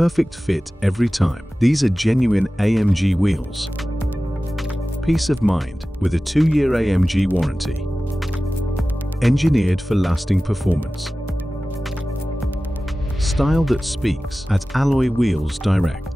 perfect fit every time. These are genuine AMG wheels. Peace of mind with a two-year AMG warranty. Engineered for lasting performance. Style that speaks at Alloy Wheels Direct.